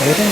Öyle mi?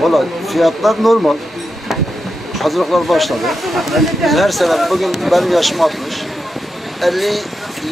Valla fiyatlar normal. Hazırlıklar başladı. Biz her sene bugün benim yaşım 60. 50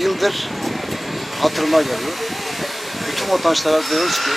yıldır hatırıma geliyor. Bütün vatandaşlara diyoruz ki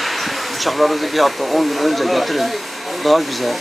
uçaklarınızı bir hafta 10 gün önce getirin. Daha güzel.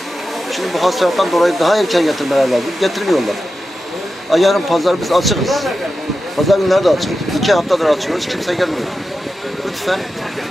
Şimdi bu hastalıktan dolayı daha erken getirmeler lazım. Getirmiyorlar. Yarın pazar biz açığız. Pazar günleri de açığız. İki haftadır açıyoruz. Kimse gelmiyor. Lütfen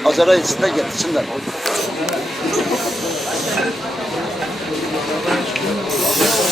Azara yetişsinler getirsinler.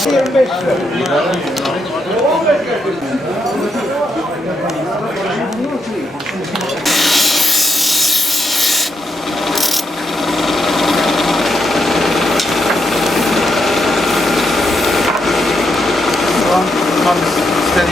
Şu an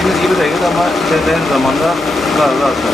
istediğimiz gibi değil ama ilerleyen zamanda daha da artar.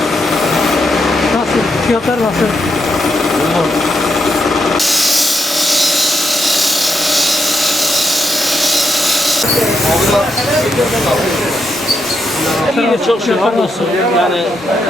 Nasıl? Fiyatlar nasıl? İyi çok şükür hamdolsun. Yani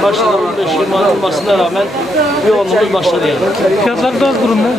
başta 15-20 atılmasına rağmen yoğunluğumuz başladı yani. Fiyatlar da az durumda.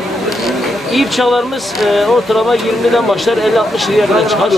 İyi bıçaklarımız e, ortalama 20'den başlar 50-60 liraya kadar çıkar.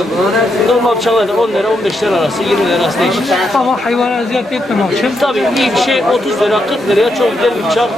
Normal bıçaklar da 10 lira 15 lira arası 20 lira arası değişir. Ama hayvana eziyet etmemek için. Tabii iyi bir şey 30 lira 40 liraya çok güzel bir bıçak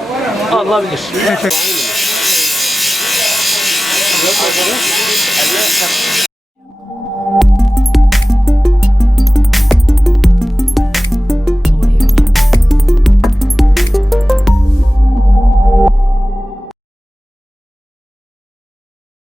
alınabilir.